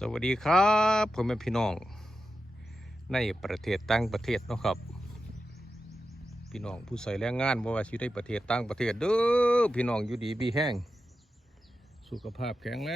สวัสดีครับผมเป็นพี่น้อง ในประเทศต่างประเทศนะครับ พี่น้องผู้ใส่แรงงานบ่ว่าสิได้ประเทศต่างประเทศเด้อพี่น้องอยู่ดีบีแห้งสุขภาพแข็งแร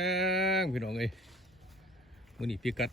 งพี่น้องเอ้ยมื้อนี้พี่กัด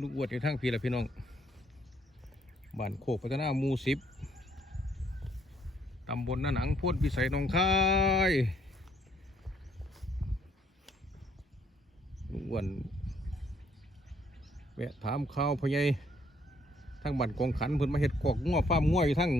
ลูกอวดในทั้งพี่ละพี่น้องบ้านโคกพัฒนามูสิบตำบลนาหนังพ้นพิสัยนองคายลุงอ้วนะถามข่าวพ่อใหญ่ทั้งบ้านกองขันเพิ่นมาเฮ็ดกอกงัวฟ้ามงัวอยทั้ง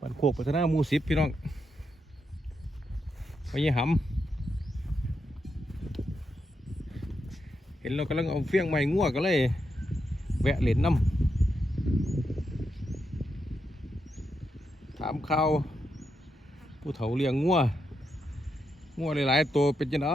บ้านโคกพัฒนามูสิบพี่น้องพ่อใหญ่หำเห็นเรากำลังเอาเฟี้ยงไม้งัวก็เลย แวะเล่นน้ำถามข่าวผู้เฒ่าเลี้ยงงัวงัวหลายๆตัวเป็นจังได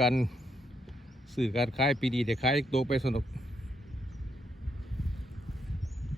กัน สื่อการขายปีดีแต่ขายตัวไปสนุก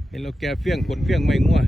เห็นเราแกเฟี้ยงขนเฟี้ยงไม้งัว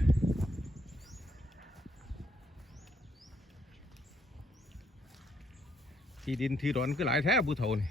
ที่ดินที่ดอนก็หลายแท้ผู้เฒ่านี่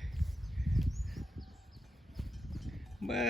แม่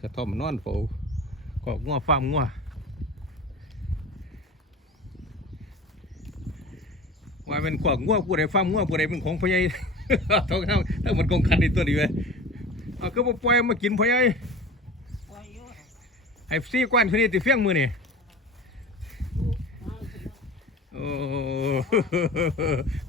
กระท่อมนอนเฝ้ากอกงัวฟาร์มงัวว่าเป็นกอกงัวผู้ใดฟาร์มงัวผู้ใดเป็นของพ่อใหญ่ ท้องเท้าถ้ามันกองคันในตัวนี้เว้ยเอาก็บ่ปล่อยมากินพ่อใหญ่ไอ้ซี่กวนคนนี้ติเฟี้ยงมือนี่โอ้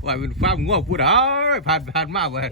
ว่าเป็นฟาร์มงัวผู้ใดผ่านผ่านมาเว้ย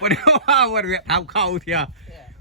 วันนี้ว่าวันเวียทำเข้าเทีย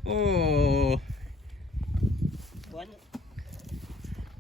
โอ้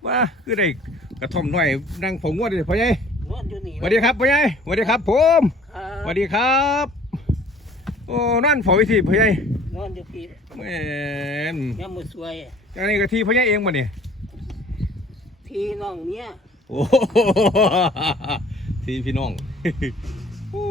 ว่าคือได้กระท่อมหน่อยนั่งผงงวดเลยพ่อใหญ่อยสวัสดีครับพ่อใหญ่สวัสดีครับผมสวัสดีครับ โอ้นั่นฝอยที่พ่อใหญ่นอนอยู่พี่แม่นยามมือสวยอันนี้กะทีพ่อใหญ่เองมาเนี่ยพี่น้องเมียโอ้ทีพี่น้องโอ้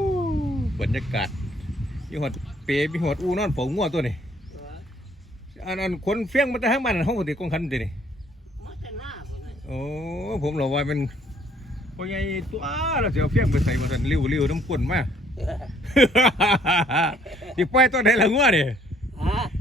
บรรยากาศมีหอดเปรย์มีหอดอูนอนผงงวดตัวนี้อันนั้นคนเฟี้ยงมาแต่ทั้งบ้านห้องปกติกองคันตัวนี้มาแต่หน้าพุ่นน่ะโอ้ผมเหราว่าเป็นพ่อใหญ่ตัวเราจะเอาเฟี้ยงไปใส่มาสันริ้วริ้วน้ำก้นมา ติปล่อยตอนไหนละงัวนี่ฮะ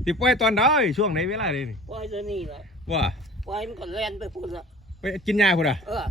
ติปล่อยตอนไหนช่วงไหนเวลาเลยนี่ปล่อยตัวนี้ละว่าปล่อยมันก็แล่นไปพุ่นละไปกินยาพุ่นอะเออ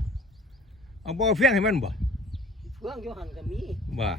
เอาบ่เอาเฟี้ยงให้มันบ่เฟื่องอยู่หันก็มีว่า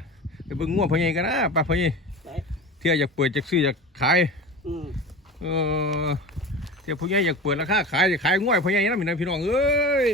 ไปเบิ่งงัวพ่อใหญ่กันนะป้าพ่อใหญ่ไหนเที่ยอยากเปิดอยากซื้ออยากขายอืมเออเที่ยพ่อใหญ่อยากเปิดราคาขายอยากขายงัวให้พ่อใหญ่นะพี่น้องพี่น้องเอ้ย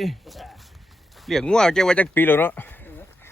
เลี้ยงงัวเจ้าว่าจักปีแล้วเนาะ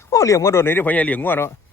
โอ้เลี้ยงมาโดนนี่เด้อพ่อใหญ่เลี้ยงงัวเนาะมีแต่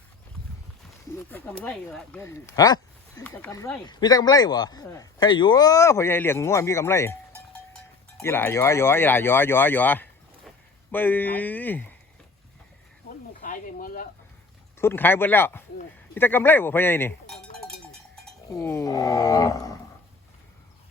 กำไรละยนฮะมีแต่กำไรมีแต่กำไรบ่เออใครอยู่พ่อใหญ่เลี้ยงงัวมีกำไรยี่หล่าหยอหยอยี่หล่าหยอหยอหยอบื้อคนมันขายไปหมดแล้วทุนขายเบิดแล้วเออมีแต่กำไรบ่พ่อใหญ่นี่กำไรอยู่นี่โอ้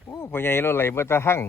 โอ้พ่อใหญ่เราไหลมาแตะทั้ง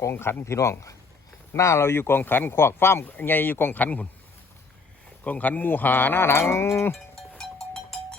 กองขันพี่น้อง หน้าเราอยู่กองขันขวากฟ้าร์มใหญ่อยู่กองขันพุ่นกองขันหมูหาหน้าหนัง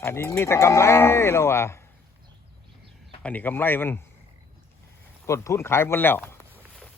อันนี้มีแต่กำไรเราอะ อันนี้กำไรมันต้นทุนขายหมันแล้ว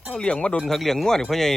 เราเลี้ยงมาดนขักเลี้ยงงัวนี่พ่อใหญ่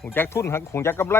หงจักทุนหักหงจักกำไร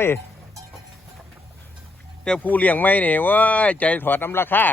แต่ผู้เลี้ยงไม่เนี่เว่าใจถอดน้ำราคา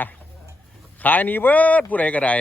ขายนี่เบิดผู้ใดก็ได้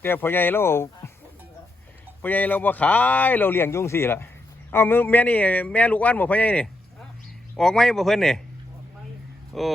แต่พ่อใหญ่เราพ่อใหญ่เราบ่ขายเราเลี้ยงยุ่งสี่ละเอ้าแม่นี่แม่ลูกอ่อนบ่พ่อใหญ่นี่ออกไหมบ่เพิ่นนี่ โอ้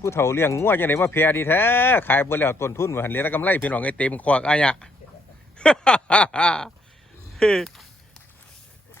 ผู้เฒ่าเลี้ยงงัวจังไดมาเพียดีแท้ขายเบ่แล้วต้นทุนหันเลือแต่กำไรพี่น้องไอ้เต็มควักอายะ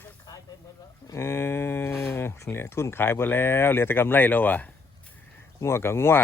มันขายหมดแล้วเออเหลือทุนขายไปแล้วเหลือแต่กำไรแล้วว่ะงัวกับงัว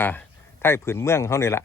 ไทยผืนเมืองเขาเนี่ยละ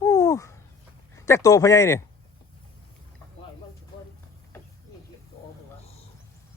อู้จักโตพะไยนี่ปล่อยมันคนนี่เก็บตัวหัว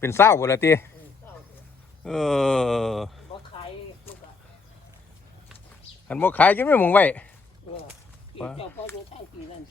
เป็นเศร้าบ่ละตีเออเศร้าเถอะเออบ่ขายลูกอะขันบ่ขายจะไม่มองไว้เอออีเจ้าพ่อดูทางปีนั่น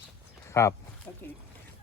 ครับตะกี้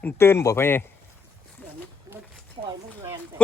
มันตื่นบ่พะไยเดี๋ยวมันมันปล่อยมันแรงแต่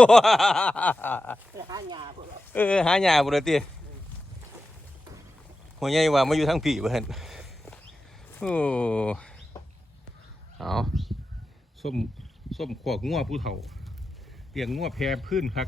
ไปหาหญ้าพวกเราเออหาหญ้าบ่ละตีหัวใหญ่ว่ามาอยู่ทั้งผีบ่เห็นโอ้เอาส้มส้มขวกงัวผู้เฒ่า เลี้ยงงัวแพรพื้นครับ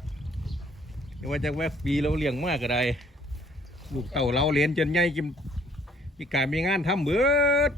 แต่ว่าจะแวะปีเราเลี้ยงมากก็ได้ลูกเต่าเราเลี้ยนจนใหญ่กิมมีการมีงานทำเบิด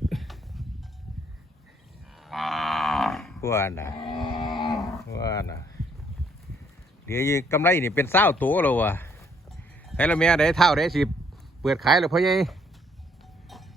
ว่านะว่านะเดี๋ยวกำไรนี่เป็นเศร้าตัวแล้ววะให้ละเมียได้เท่าได้สิเปิดขายแล้วพ่อใหญ่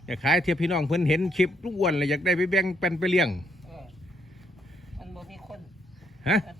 อยากขายเทียบพี่น้องเพิ่นเห็นคลิปทุกวันเลยอยากได้ไปแบ่งเป็นไปเลี้ยงเออมันบ่มีคนฮะมาถามตั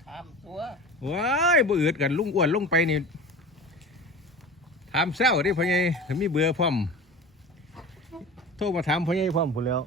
ว้ายบ่อืดกันลุงอ้วนลงไปนี่ถามแซวดิพ่อใหญ่ถ้ามีเบื่อพร้อมโทรมาถามพ่อใหญ่พร้อมพุ่นแล้ว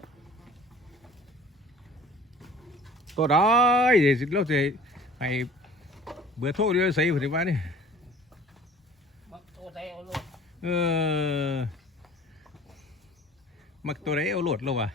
ตัวได้เดี๋ยวสิเราจะให้เบื่อร์โทรเดียใส่พุ่นดีว่านี่เออมักตัวไหนเอาโหลดแล้ววะ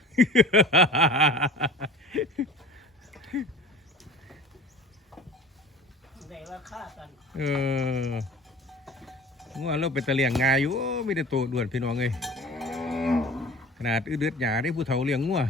ได้ราคากัน เอองัวเราเป็นตะเลียงงายอยู่มีแต่ตัวด่วนพี่น้องเลยขนาดอืดเดือดหยาได้ผู้เฒ่าเลี้ยงงัว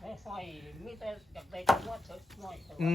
ให้ห้อยมีแต่อยากได้ตัวเถิดน้อยเท่าอื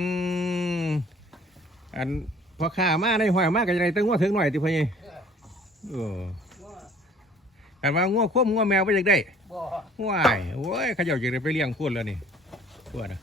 มอันพอข้ามาได้หอยมากกันยังไงตั้งงัวถึงหน่อยติพ่อนี่เออว่ากันว่างัวควบงัวแมวไปอยากได้บ่ว้ายโอ้ยเขาเจ้าอยากได้ไปเลี้ยงคนแล้วนี่พวดนะ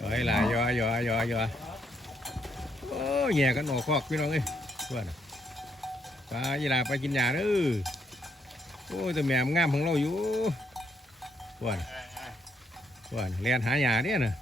เอ้ยหลายยอยอยอยอโอ้ยแย่กันหนอคอกพี่น้องเอ้ยพวดนะไปยีหลาไปกินยาเด้อโอ้ยแต่แม่มงามของเราอยู่พวดนะพวดนเรียนหาหยาเนี่ยนะ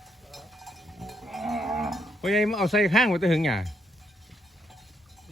พ่อใหญ่มาเอาใส่ข้างไว้แตะหึงหยา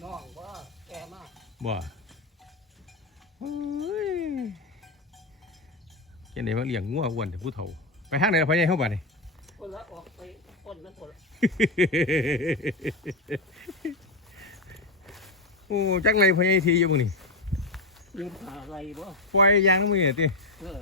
น้องว่าแกมากบ่เฮ้ยเจนไหนมาเลี้ยงงัวอ้วนแต่ผู้เฒ่าไปห้างไหนล่ะพ่อใหญ่เข้าบ้านนี่ละออกไปคนนั้นคนละ โอ้จักไรพ่อใหญ่ทีอยู่มึงนี่ลืมหาอะไรบ่ปล่อยยางน้ำมือนี่ติเออ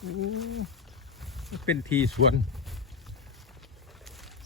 โอ้เป็นทีสวน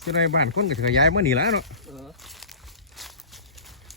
เจะในบ้านคนก็จะขยายมานี่แล้วเนาะเออ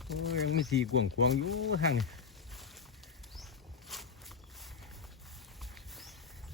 โอ้ยยังมีทีกวางขวางๆอยู่ทางนี้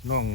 น้อง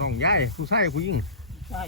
น้องยายผู้ชายผู้หญิงใช่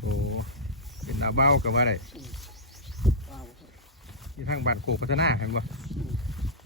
โอ้ เป็นนาเบ้ากับว่าได้เอาที่ทางบ้านโคกพัฒนาเห็นบ่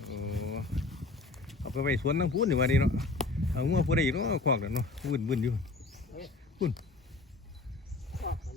โอ้เอาไปไว้สวนทั้งพูนนี่ว่านี่เนาะเอางัวผู้ใดอีกเนาะควักนั่นเนาะวุ่นวุ่นๆอยู่ก็ของ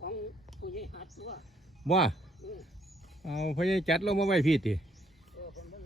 ของผู้ใหญ่หัดตัวบ่เออเอาพญาจัดเรามาไว้พี่ติเออคนบ่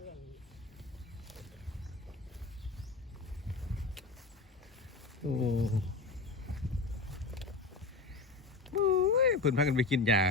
เลี้ยงโอ้โอ้ยเพิ่นพากันไปกินยา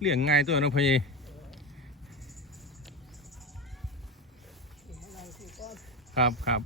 เลี้ยงง่ายตัวนาะพญาอะไรคือก้อนครับครับ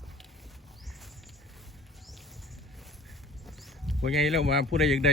ว่าไงแล้วมาผู้ใดอยากได้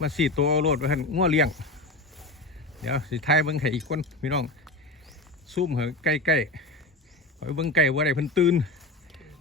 มาสี่ตัวอาโลดไปหันง้อเลี้ยง เดี๋ยวสิท้ายเบิ่งให้อีกคนพี่น้องซูมเหอใกล้ใกล้ๆขอยเบิ่งใกล้ว่าได้เพิ่นตื่น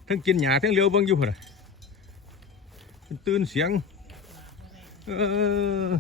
ทั้งกินหญ้าทั้งเลี้ยวเบิ่งอยู่พุ่นน่ะ เพิ่นตื่นเสียง เออ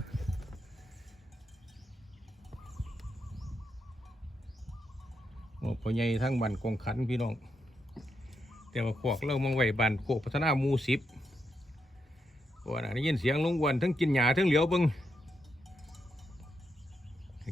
โอ้พอใหญ่ทั้งบ้านกองขันพี่น้อง แต่ว่าขวกเรามังไหวบ้านโคกพัฒนาหมูสิบว่าน่ะได้ยินเสียงลุงวันทั้งกินหญ้าทั้งเหลียวบิ่ง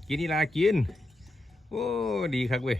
กินนี่ลากิน โอ้ ดีครับเว้ย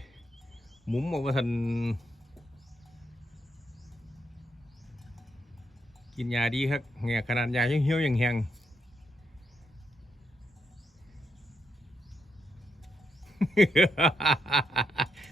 หมุมออกมาทัน กินยาดีครับแง่ขนาดยาเหี่ยวอย่างแหง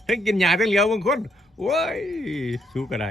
ทั้งกินยาทั้งเหลียวบางคนโว้ยสู้กระได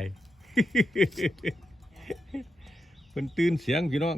เป็นตื่นเสียงพี่น้อง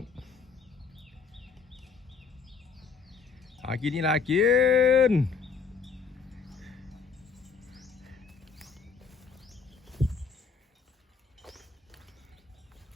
หากินนี่ลากิน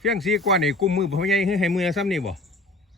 ยงสีกว่านี่กุมมือพ่อใหญ่ให้มือซ้ำนี่บ่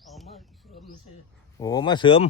เอามาเสริมซื้อโอ้มาเสริม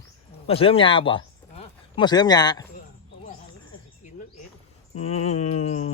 มาเสริมยาบ่ฮะมาเสริมยาเออเพราะว่าหันก็สิกินนั่นเองอืม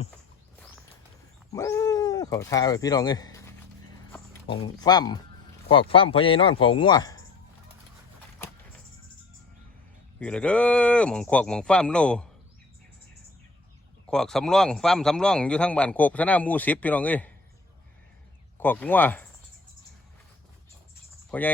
มาเขาทาไปพี่น้องเอ้ยของฟ้าร์มขวากฟ้าร์มพ่อใหญ่นอนเฝ้างัวอยู่เลยเด้อหมองขวากหมองฟ้าร์มโลขวากสำรองฟ้าร์มสำรองอยู่ทางบ้านโคกพฒนาหมูสิบพี่น้องเอ้ย ขอกงัวพ่อใหญ่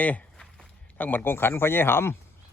ทั้งหมดกองขันพ่อใหญ่ห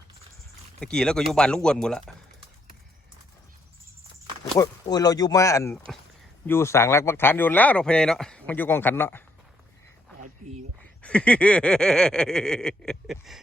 ำตะกี้แล้วก็อยู่บ้านลุงอ้วนหมดละโอ้ยโอ้ยเราอยู่มาอันอยู่สร้างหลักปักฐานอยู่แล้วเราพ่อใหญ่เนาะมาอยู่กองขันเนาะหลายปีแล้ว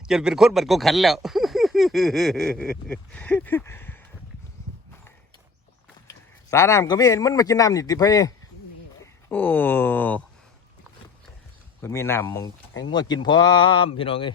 จนเป็นคนบัดกงขันแล้วสาน้ำก็มีมันมากินน้ำนี่ติพี่นี่โอ้ มันมีน้ำมองให้งัวกินพร้อมพี่น้องเอ้ย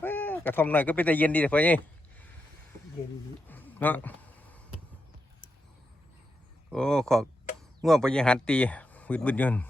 เอ้อกระท่อมหน่อยก็เป็นแต่เย็นดีแต่พี่เย็นเนาะโอ้ขอกงัวไปยังหันตีวิดวิดยนต์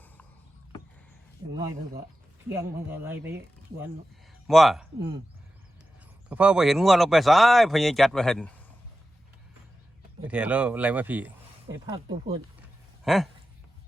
อย่างน้อยเพิ่นก็เที่ยงเพิ่นก็ไล่ไปสวนว่าอืมพ่อพอเห็นงัวเราไปซ้ายพญาจัดไปเห็นไปเห็นแล้วอะไรมาพี่ ไปพักตัวพุ่นฮะ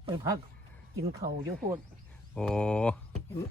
ไปพัก กินข้าวอยู่พุ่นโอ้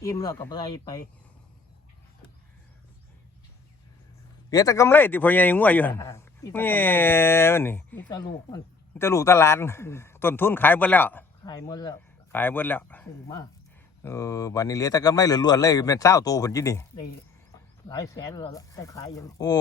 อิ่มแล้วก็ไล่ไปเดี๋ยวแตะกำไรที่พญางัวอยู่หั่นมีนี่แต่มันนี่มีแต่ลูกมันแตะลูกตะหลานอืมต้นทุนขายหมดแล้ว ขายหมดแล้วขายหมดแล้วซื้อมาเออวันนี้เหลือแต่กำไรเหลือล้วนๆเลยเป็นเศร้าตัวผลที่นี่ได้หลายแสนแล้วล่ะแต่ขายอยู่โอ้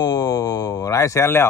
หลายแสนแล้ว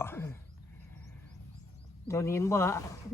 เดี๋ยวนี้บ่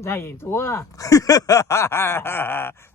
ได้ตัว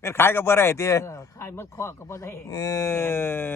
เป็นขายกับบ่ได้ตีเออขายมันข้อก็บ่ได้เอ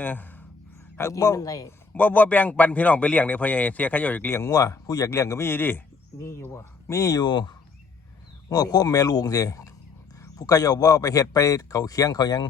อหากกินบ่มันได้บ่บ่แบ่งปันพี่น้องไปเลี้ยงเนี่ยพญาเสียเขาอยากเลี้ยงงัวผู้อยากเลี้ยงก็มีดิมีอยู่บ่มีอยู่งัวโคมแม่ลูกสิผู้ก็อยากว่าไปเฮ็ดไปเขาเคียงเขาหยัง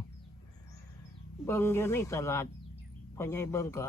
เบิ่งอยู่ในตลาดพ่อใหญ่เบิ่งก็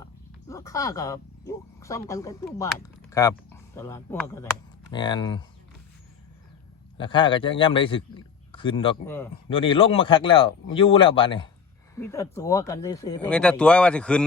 ราคาก็อยู่ซ้ำกันกับทุกบ้านครับ ตลาดหัวก็ได้ แม่น ราคาก็จะย่ำได้สิขึ้นดอกเออ เดี๋ยวนี้ลงมาคักแล้วอยู่แล้วบัดนี้มีแต่ตัวกันได้ซื้อมีแต่ตัวว่าสิขึ้น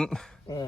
เออ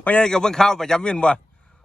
เพราะงั้นก็เบิ่งข่าวประจำยินบ่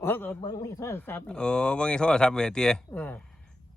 เออก็เบิ่งในโทรศัพท์นี่โอ้เบิ่งในโทรศัพท์เวทีเออ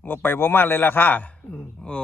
ว่าไปบ่มาเลยราคาอืมโอ้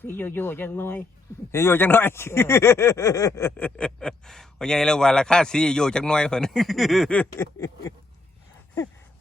สิอยู่ๆจังน้อย สิอยู่จังหน่อยเอเพราะงั้นแล้วว่าราคาสิอยู่จังหน่อยเพิ่น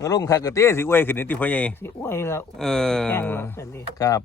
มาลงคักก็เต้สิอวยขึ้นนี่ติพ่อใหญ่สิอ้วยแล้วเออแกงแล้วซั่นนี่ครับ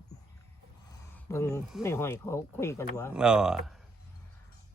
เบิ่งในห้อยเขาคุยกันว่าอ๋อ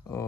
โอ้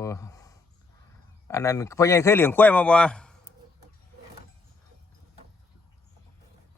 อันนั้นพ่อใหญ่เคยเลี้ยงควายมาบ่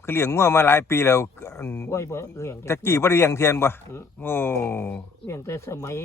เคยเลี้ยงงัวมาหลายปีแล้วอันกล้วยบ่เลี้ยงตะกี้บ่ได้เลี้ยงเทียนบ่อืมโอ้เลี้ยงแต่สมัย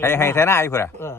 ไทยให้ให้ไทยหน้าอยู่พุ่นน่ะเออ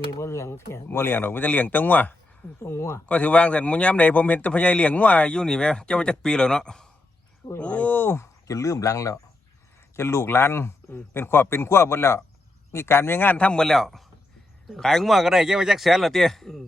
นี่บ่เลี้ยงเสียบ่เลี้ยงดอกมันจะเลี้ยงแตังัว ต้องงัวก็ถือว่าซั่นมื้อยามใดผมเห็นแต่พ่อใหญ่เลี้ยงงัวอยู่นี่แหมเจ้าว่าจักปีแล้วเนาะกล้วยหโอ้ลายจนลืมหลังแล้วจนลูกหลานอืม เป็นครอบเป็นครัวหมดแล้ว มีการมีงานทำหมดแล้ว ขายงัวก็ได้เจ้าว่าจักแสนแล้วติอืม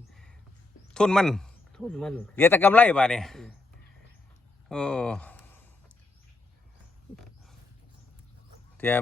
ทุนมัน ทุนมัน เหลือแต่กำไรบาดนี่อืม โอ้เทีย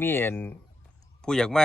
มีอันผู้อยากมา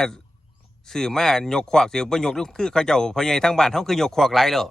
ซื้อมายกขวากเสียบ่ยกคือเขาเจ้าพ่อใหญ่ทั้งบ้านเฮาคือยกขวากหลายแล้ว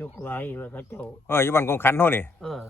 ยกไหลแล้วก็เจ้าเอออยู่บ้านกองขันเฮานี่เออ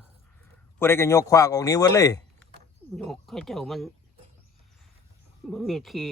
ผู้ใดก็ยกขวากออกนี้เบิดเลยยกเขาเจ้ามันมันมีที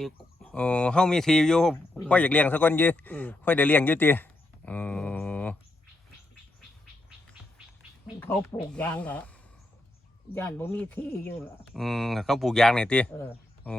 โอ้เฮามีทีอยู่พ่ออยากเลี้ยงสักคนอยู่อืมพ่อได้เลี้ยงอยู่ติอ๋อเขาปลูกยางก็ย่านบ่มีที่อยู่ล่ะอืมเขาปลูกยางนี่ติเออโอ้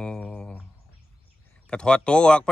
ก็ถอดตัวออกไป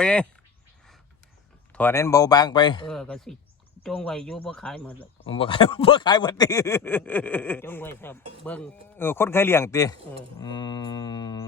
ถอดเน้นเบาบางไปเออก็สิจงไว้อยู่บ่ขายหมดหรอกบ่ขายบ่ขายบ่ติจงไว้แต่เบิ่งเออคนเคยเลี้ยงติเอออืม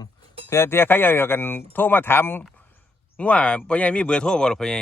เทียเทียเขาอยากกันโทรมาถามว่าพ่อใหญ่มีเบอร์โทรบ่ล่ะพ่อใหญ่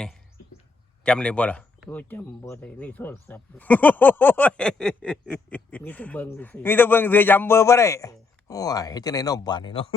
จำได้บ่ล่ะโทรจำบ่ได้ในโทรศัพท์มีแต่เบิ่งซื่อมีแต่เบิ่งสิจำเบอร์บ่ได้เออโอ้ยเฮ็ดจังได๋เนาะบ้านนี่เนาะ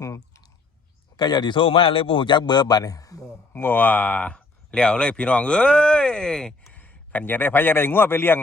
อืม ก็อย่าดิโทรมาเลยบ่ฮู้จักเบอร์บัดนี่บ่บ่ว่าแล้วเลยพี่น้องเอ้ยคันอยากได้ไผอยากได้งัวไปเลี้ยง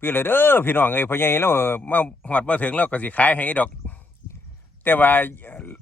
พี่เลยเด้อพี่น้องเอ้ยพ่อใหญ่แล้วมาฮอดมาถึงแล้วก็สิขายให้ดอก แต่ว่า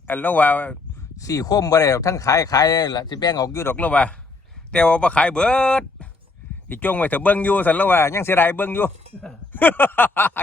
อันแล้วว่าสี่คมบ่ได้ดอกทั้งขายขายล่ะสิแบ่งออกอยู่ดอกแล้วว่า แต่ว่าบ่ขายเบิดสิจงไว้ถ้าเบิ่งอยู่ซั่นแล้วว่ายังเสียดายเบิ่งอยู่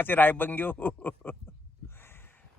เสียดายเบิ่งอยู่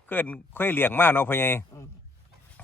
เกินค่อยเลี้ยงมาเนาะพ่อใหญ่อืมเดี๋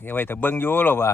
ยวไว้ถ้าเบิ่งอยู่แล้วว่า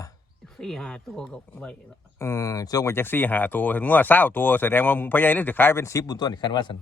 สี่ห้าตัวก็ไว้ละอืมช่วงไปจักซี่หาตัวเห็นงัวเศร้าตัวแสดงว่าพ่อใหญ่นี่จะขายเป็นสิบบุญตัวนี่คันว่าสัน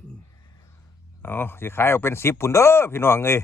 เอาสิขายออกเป็นสิบปุ่นเด้อพี่น้องเอ้ย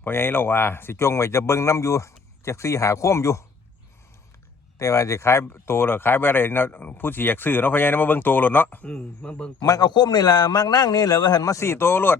เพราะไงเราว่า สิจงไว้จะเบิ่งน้ำอยู่จักซี่หาคว่มอยู่ แต่ว่าสิขายโตแล้วขายไปได้เนาะผู้สิอยากซื้อเนาะเพราะไงมาเบิ่งโตโลดเนาะอืมมาเบิ่งมักเอาคว่มนี่ล่ะมักนั่งนี่แหละว่าหันมาสี่โตโลด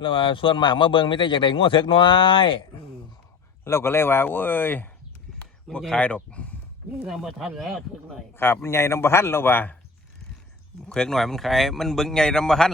แล้วว่าส่วนมากมาเบิ่งไม่ได้อยากได้งัวเถกน้อยอืม เราก็เลยว่าโอ้ยมันบ่ยังขายดอกนี่นำมาทันแล้วถึงไหนครับมันใหญ่นำบะทันแล้วว่าเถกหน่อยมันขายมันเบิ่งใหญ่นำบะทัน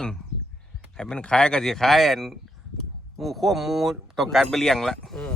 ให้มันขายก็สิขายอันหมูคว่มหมูต้องการไปเลี้ยงละเออ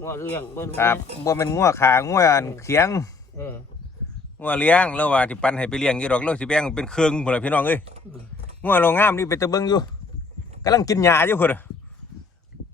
งัวเลี้ยงเบิ่งครับบ่เป็นงัวขางัวอันเขียงเอองัวเลี้ยงแล้วว่าที่ปันให้ไปเลี้ยงอยู่ดอกเราสิแบ่งเป็นเครื่องพุ่นล่ะพี่น้องเอ้ยอืมงัวโรงงามนี่ไปตะเบิ่งอยู่กำลังกินหญ้าอยู่พุ่นน่ะ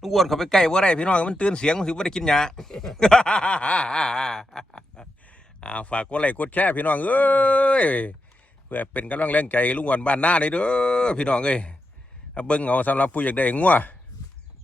ลูกอ้วนเขาไปใกล้บ่าได้พี่น้องมันตื่นเสียงมันสิบ่ได้กินหญ้าอาฝากกดไลค์กดแชร์พี่น้องเอ้ยเพื่อเป็นกำลังแรงใจลุงอ้วนบ้านหน้าเลยเด้อพี่น้องเอ้ยเบิ่งเอาสำหรับผู้อยากได้งัว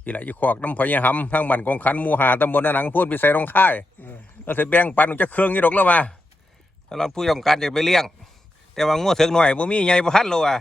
ที่ไหลอยู่ขอกน้ำพอยหำทางบ้านกองขันมูหาตำบลนหนังพูดไปใส่รองค่ายเออเราสิแบ่งปันจากเครื่องนี่ดอกแล้วว่าสำหรับผู้ต้องการจะไปเลี้ยง แต่ว่างัวเถือกหน่อยบ่มีใหญ่ประพันแล้วว่า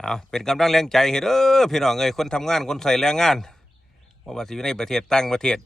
เอาเป็นกำลังแรงใจให้เด้อพี่น้องเอ้ยคนทำงานคนใส่แรงงานว่าว่าสิอยู่ในประเทศตั้งประเทศ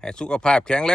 ให้สุขภาพแข็งแร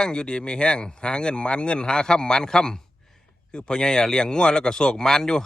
งอยู่ดีมีแห้งหาเงินมันเงินหาค่ำมันค่ำคือพ่อใหญ่อะเลี้ยงงัวแล้วก็โศกมันอยู่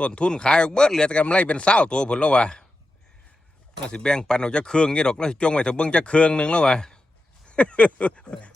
ต้นทุนขายออกเบิดเหลือแต่กำไรเป็นเศร้าตัวผลแล้วว่าเราสิแบ่งปันออกจากเครื่องนี่ดอกเราสิจงไว้ถ้าเบิ่งจากเครื่องหนึงแล้ววะ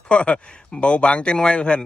เพราะเบาบางจังน้เพื่อน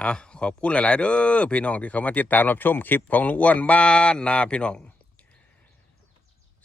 อะขอบคุณหลาย ๆเด้อพี่น้องที่เข้ามาติดตามรับชมคลิปของลุงอ้วนบ้านนาพี่น้อง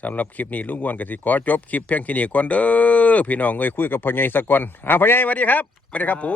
สำหรับคลิปนี้ลุงอ้วนก็สิขอจบคลิปเพียงแค่นี้ก่อนเด้อพี่น้องเอ้ยคุยกับพ่อใหญ่สักก่อนอะพ่อใหญ่สวัสดีครับสวัสดีครับผ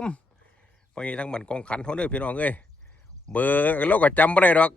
มพ่อใหญ่ทั้งบันกองขันเขาเด้อพี่น้องเอ้ยเบอร์เราก็จำไม่ได้ดอก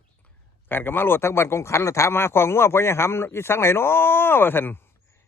การกับมาโหลดทั้งบ้านกองขันเราถามหาของงัวพ่อยังหำอีสังไหนเนาะว่าท่าน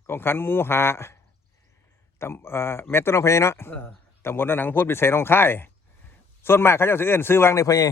กองขันหมูหาตำเอ่อแม่ต้นน้องพ่อยังเนาะเออตำบลนาหนังพูดไปใส่น้องค่าย ส่วนมากเขาเจะซื้อเอื่นซื้อวางในพ่อยัง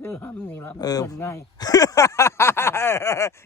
ซื้อหำนี่ละเออมันง่าย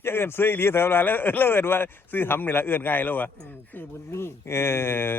อย่าเอื่นซื้ออีหลีเถอะแล้วเลิศว่าซื้อหำนี่ละเอื่นง่ายแล้ววะ เออซื้อบุญนี่เอ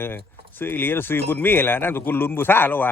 อซื้ออีหลีแล้วซื้อบุญมีแหละนั่นสกุลลุนบุษาแล้ววะ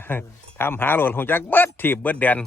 ถามหาโหลดหงจักเบิดถีบเบิดแดน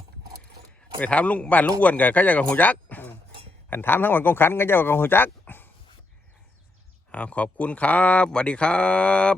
ไปถามลุงบ้านลุงอ้วนกับเขาเจะกับหงจักเอออันถามทั้งวันกองขันก็เจ้ากับหัวจักเอาขอบคุณครับสวัสดีครับ